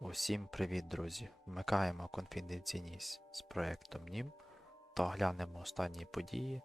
Усім привіт, друзі! Вмикаємо конфіденційність з проектом NIM та оглянемо останні події,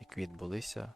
які відбулися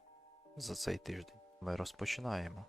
за цей тиждень. Ми розпочинаємо.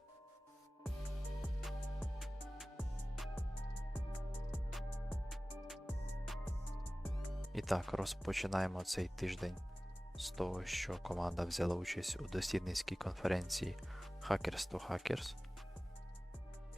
І так, розпочинаємо цей тиждень з того, що команда взяла участь у дослідницькій конференції Hackers to Hackers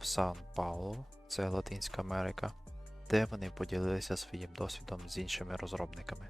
в Сан-Пауло, це Латинська Америка, де вони поділилися своїм досвідом з іншими розробниками.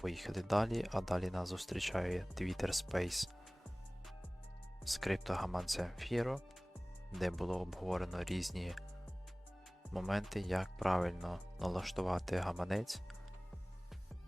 Поїхали далі, а далі нас зустрічає Twitter Space з криптогаманцем Firo, де було обговорено різні моменти, як правильно налаштувати гаманець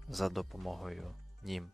за допомогою NIM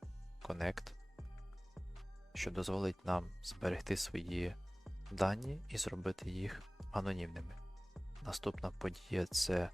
Connect, що дозволить нам зберегти свої дані і зробити їх анонімними. Наступна подія це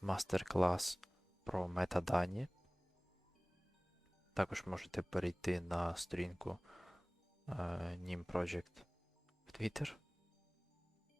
мастер-клас про метадані. Також можете перейти на сторінку е, NIM Project в Twitter,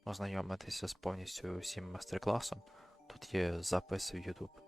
ознайомитися з повністю всім мастер-класом. Тут є записи в YouTube.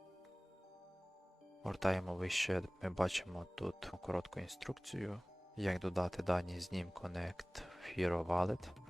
Гортаємо вище, ми бачимо тут коротку інструкцію, як додати дані з NIM Connect Hero Wallet.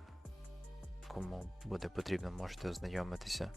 Кому буде потрібно, можете ознайомитися.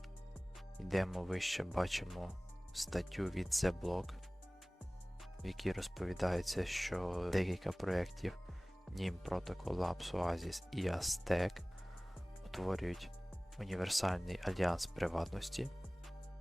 Йдемо вище, бачимо статтю від TheBlog, в якій розповідається, що декілька проєктів NIM Protocol Labs Oasis і Aztec утворюють універсальний альянс приватності,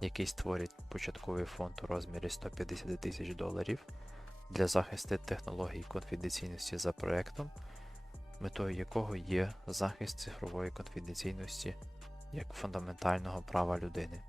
який створить початковий фонд у розмірі 150 тисяч доларів для захисту технологій конфіденційності за проектом метою якого є захист цифрової конфіденційності як фундаментального права людини.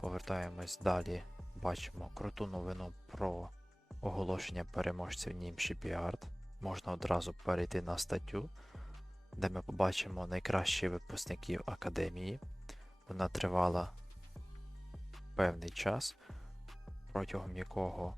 Повертаємось далі, бачимо круту новину про оголошення переможців NIM Shipyard. Можна одразу перейти на статтю, де ми побачимо найкращих випускників академії. Вона тривала певний час, протягом якого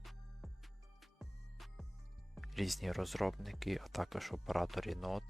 різні розробники, а також операторі нод,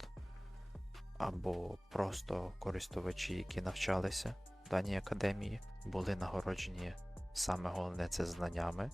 або просто користувачі, які навчалися в даній академії, були нагороджені саме головне це знаннями,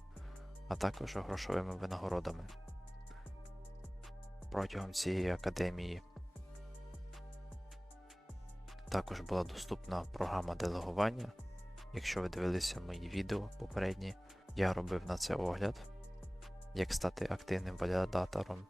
а також грошовими винагородами. Протягом цієї академії також була доступна програма делегування. Якщо ви дивилися мої відео попередні, я робив на це огляд як стати активним валідатором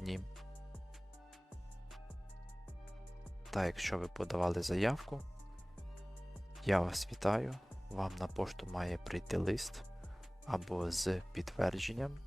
NIM. Та якщо ви подавали заявку, я вас вітаю. Вам на пошту має прийти лист або з підтвердженням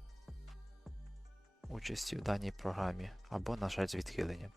участі в даній програмі, або, на жаль, з відхиленням.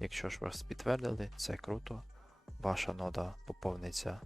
Якщо ж вас підтвердили, це круто. Ваша нода поповниться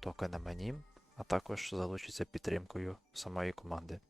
токенами NIM, а також залучиться підтримкою самої команди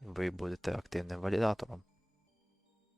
ви будете активним валідатором.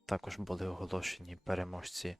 Також були оголошені переможці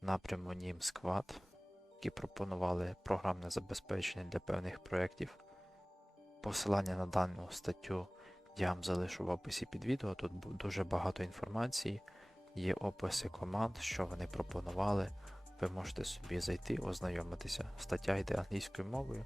напряму NIM Squad, які пропонували програмне забезпечення для певних проєктів. Посилання на дану статтю я вам залишу в описі під відео. Тут дуже багато інформації, є описи команд, що вони пропонували. Ви можете собі зайти, ознайомитися. Стаття йде англійською мовою,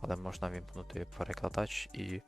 але можна вімкнути перекладач і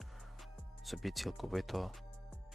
собі цілковито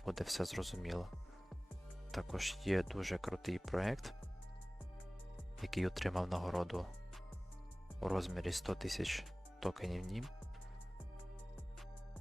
буде все зрозуміло. Також є дуже крутий проєкт, який отримав нагороду у розмірі 100 тисяч токенів NIM.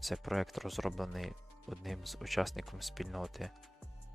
Це проєкт розроблений одним з учасників спільноти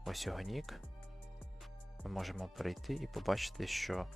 Осьогонік. Ми можемо перейти і побачити, що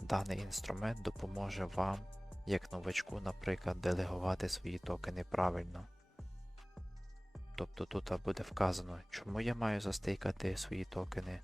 даний інструмент допоможе вам, як новачку, наприклад, делегувати свої токени правильно. Тобто тут буде вказано, чому я маю застейкати свої токени,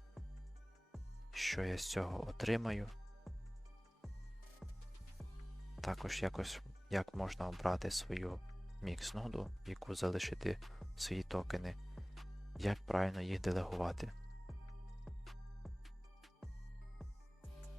що я з цього отримаю. Також якось як можна обрати свою мікс-ноду, яку залишити свої токени, як правильно їх делегувати.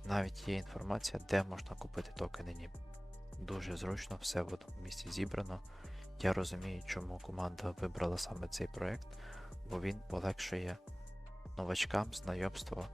Навіть є інформація, де можна купити токени NIM. Дуже зручно все в одному місці зібрано. Я розумію, чому команда вибрала саме цей проект, бо він полегшує новачкам знайомство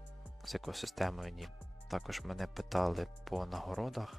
з екосистемою NIM. Також мене питали по нагородах.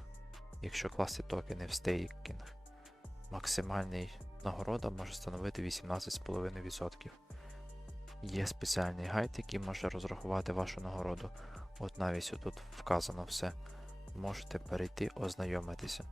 Якщо класти токени в стейкінг, максимальний нагорода може становити 18,5%. Є спеціальний гайд, який може розрахувати вашу нагороду. От навіть тут вказано все. Можете перейти ознайомитися.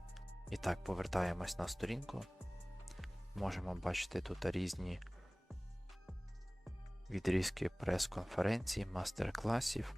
І так, повертаємось на сторінку. Можемо бачити тут різні відрізки прес-конференцій, мастер-класів.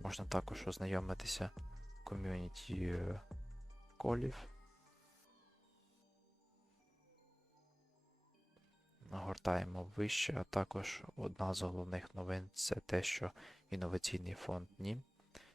Можна також ознайомитися ком'юніті колів. Нагортаємо вище, а також одна з головних новин це те, що інноваційний фонд НІМ,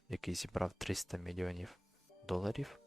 який зібрав 300 мільйонів доларів,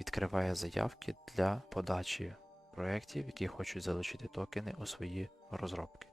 відкриває заявки для подачі проєктів, які хочуть залучити токени у свої розробки.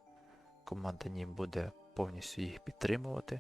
Команда NIM буде повністю їх підтримувати,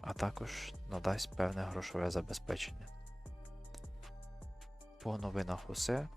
а також надасть певне грошове забезпечення. По новинах усе.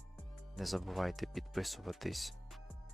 Не забувайте підписуватись,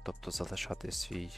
тобто залишати свій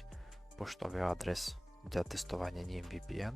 поштовий адрес для тестування NIM VPN.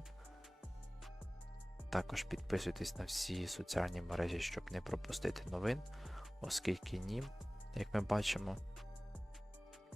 Також підписуйтесь на всі соціальні мережі, щоб не пропустити новин, оскільки NIM, як ми бачимо,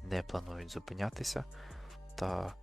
не планують зупинятися та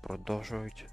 продовжують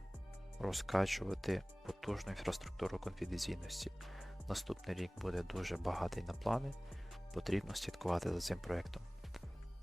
розкачувати потужну інфраструктуру конфіденційності. Наступний рік буде дуже багатий на плани, потрібно слідкувати за цим проєктом.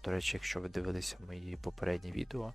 До речі, якщо ви дивилися мої попередні відео,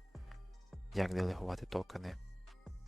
як делегувати токени,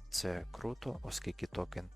це круто, оскільки токен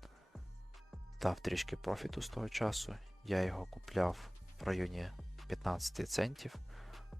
дав трішки профіту з того часу. Я його купляв в районі 15 центів.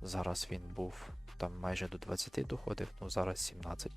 Зараз він був там майже до 20 доходив, ну зараз 17.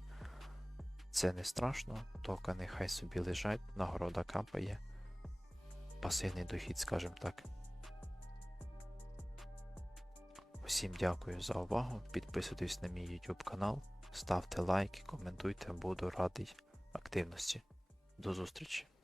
Це не страшно, токени хай собі лежать, нагорода капає. Пасивний дохід, скажімо так. Усім дякую за увагу. Підписуйтесь на мій YouTube канал, ставте лайки, коментуйте, буду радий активності. До зустрічі!